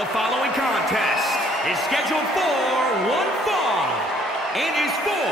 The following contest is scheduled for one fall and is for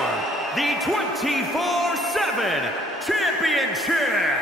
the 24-7 Championship.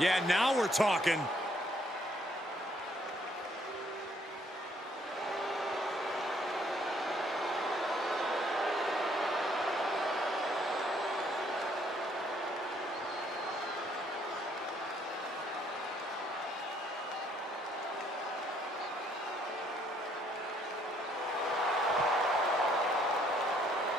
Yeah, now we're talking.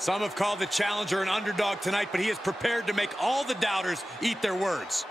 Some have called the challenger an underdog tonight, but he is prepared to make all the doubters eat their words.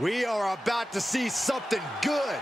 We are about to see something good.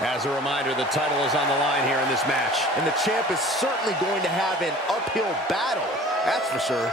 As a reminder, the title is on the line here in this match. And the champ is certainly going to have an uphill battle. That's for sure.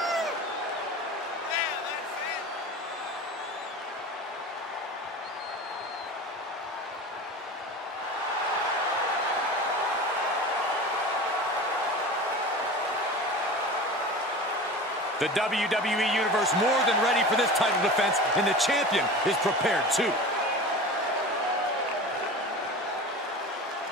The WWE Universe more than ready for this title defense, and the champion is prepared too.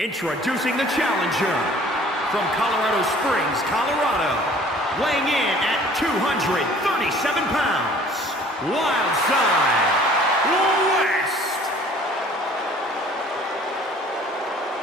Introducing the challenger from Colorado Springs, Colorado, weighing in at 237 pounds, Wildside West.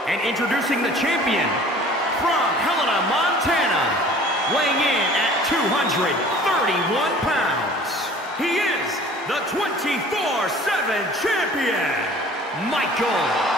And introducing the champion from Helena, Montana, weighing in at 231 pounds. He is the 24-7 champion, Michael.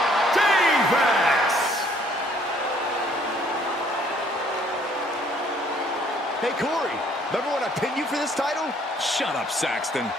Hey, Corey, remember when I pinned you for this title? Shut up, Saxton.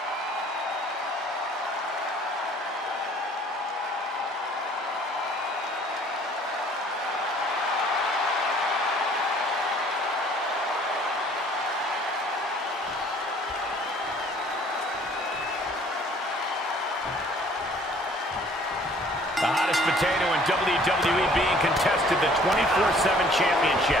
The hottest potato in WWE being contested the 24-7 championship.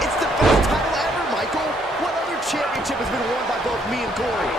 It's the best title ever, Michael. What other championship has been won by both me and Corey?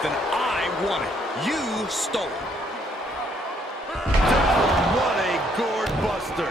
Correction, Saxton. I won it. You stole it. What a gourd buster.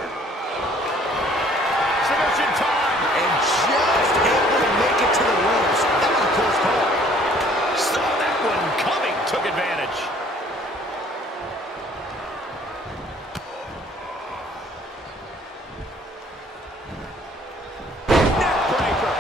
Submission time. And just able to make it to the ropes. That was a close call. Saw that one coming. Took advantage. Neckbreaker.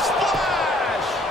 Splash!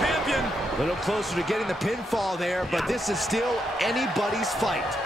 champion. A little closer to getting the pinfall there, but this is still anybody's fight.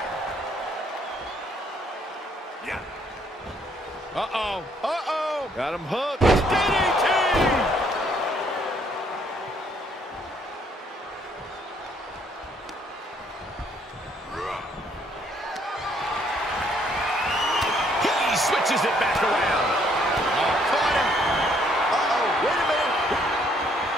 Yeah. Uh-oh. Uh-oh. Got him hooked.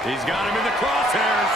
He's got him in the crosshairs.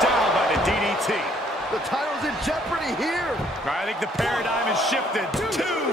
Down by the DDT. The title's in jeopardy here. I think the paradigm has shifted. Two.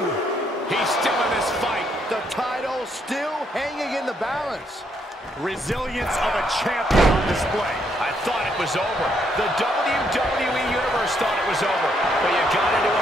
He's still in this fight. The title still hanging in the balance. Resilience of a champion on display. I thought it was over. The WWE Universe thought it was over. But you got to do a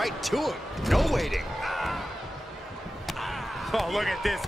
right to him. No waiting. Oh, look at this.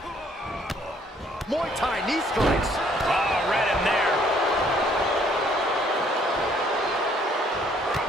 Muay Thai knee strikes. Oh, read him there.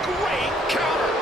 Great counter.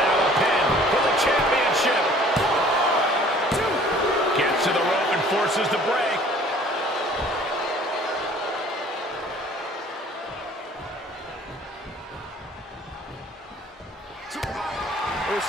Now a pin for the championship. Gets to the rope and forces the break.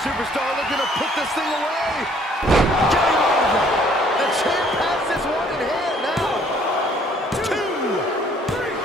Superstar looking to put this thing away. Game over. The champ has this one in hand now. Two. three,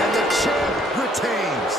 And the champ retains.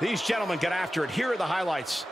These gentlemen get after it. Here are the highlights.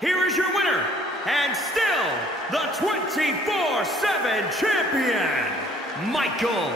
Here is your winner, and still the 24-7 champion, Michael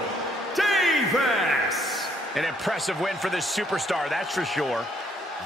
Davis. An impressive win for this superstar, that's for sure.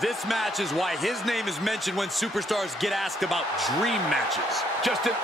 This match is why his name is mentioned when superstars get asked about dream matches. Just an